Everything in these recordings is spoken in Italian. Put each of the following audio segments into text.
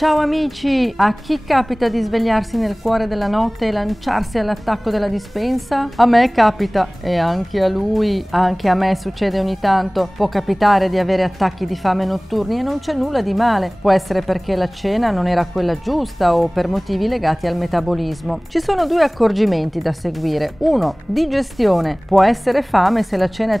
Ciao amici! A chi capita di svegliarsi nel cuore della notte e lanciarsi all'attacco della dispensa? A me capita e anche a lui, anche a me succede ogni tanto. Può capitare di avere attacchi di fame notturni e non c'è nulla di male. Può essere perché la cena non era quella giusta o per motivi legati al metabolismo. Ci sono due accorgimenti da seguire. Uno, digestione. Può essere fame se la cena è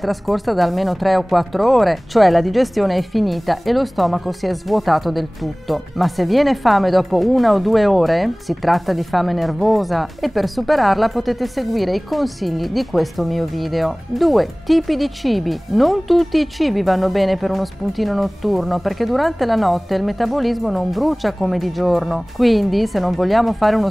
trascorsa da almeno 3 o 4 ore, cioè la digestione è finita e lo stomaco si è svuotato del tutto. Ma se viene fame dopo una o due ore, si tratta di fame nervosa e per superarla potete seguire i consigli di questo mio video. 2. Tipi di cibi. Non tutti i cibi vanno bene per uno spuntino notturno perché durante la notte il metabolismo non brucia come di giorno. Quindi se non vogliamo fare uno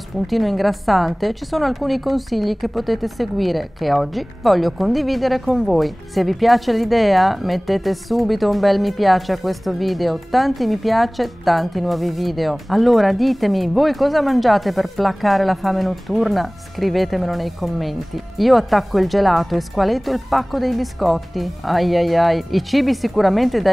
spuntino ingrassante ci sono alcuni consigli che potete seguire che oggi voglio condividere con voi. Se vi piace l'idea mettete subito un bel mi piace a questo video, tanti mi piace, tanti nuovi video video. Allora ditemi, voi cosa mangiate per placare la fame notturna? Scrivetemelo nei commenti. Io attacco il gelato e squaletto il pacco dei biscotti. Ai ai ai. I cibi sicuramente da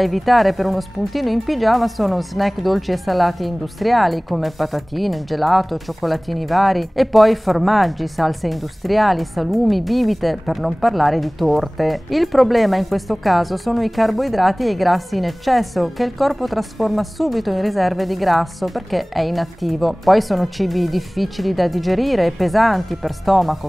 evitare per uno spuntino in pigiama sono snack dolci e salati industriali come patatine, gelato, cioccolatini vari e poi formaggi, salse industriali, salumi, bibite, per non parlare di torte. Il problema in questo caso sono i carboidrati e i grassi in eccesso che il corpo trasforma subito in riserve di grasso grasso perché è inattivo. Poi sono cibi difficili da digerire e pesanti per stomaco,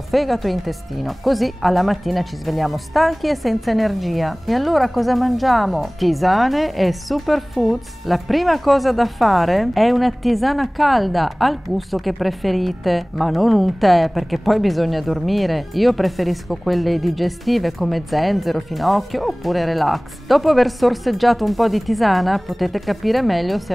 fegato e intestino. Così alla mattina ci svegliamo stanchi e senza energia. E allora cosa mangiamo? Tisane e superfoods. La prima cosa da fare è una tisana calda al gusto che preferite, ma non un tè perché poi bisogna dormire. Io preferisco quelle digestive come zenzero, finocchio oppure relax. Dopo aver sorseggiato un po' di tisana potete capire meglio se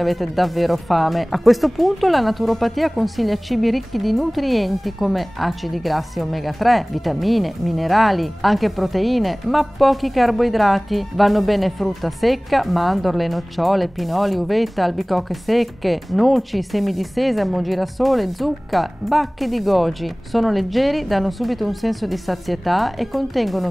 avete davvero fame. A questo punto la naturopatia consiglia cibi ricchi di nutrienti come acidi grassi omega 3, vitamine, minerali, anche proteine, ma pochi carboidrati. Vanno bene frutta secca, mandorle, nocciole, pinoli, uvetta, albicocche secche, noci, semi di sesamo, girasole, zucca, bacche di goji. Sono leggeri, danno subito un senso di sazietà e contengono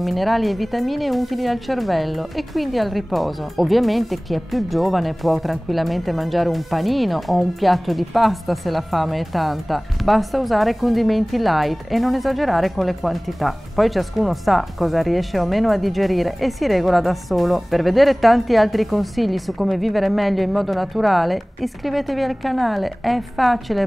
minerali e vitamine utili al cervello e quindi al riposo. Ovviamente chi è più giovane può tranquillamente mangiare un panino panino o un piatto di pasta se la fame è tanta. Basta usare condimenti light e non esagerare con le quantità. Poi ciascuno sa cosa riesce o meno a digerire e si regola da solo. Per vedere tanti altri consigli su come vivere meglio in modo naturale, iscrivetevi al canale. È facile,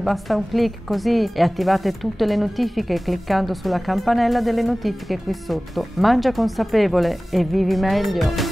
basta un clic così e attivate tutte le notifiche cliccando sulla campanella delle notifiche qui sotto. Mangia consapevole e vivi meglio!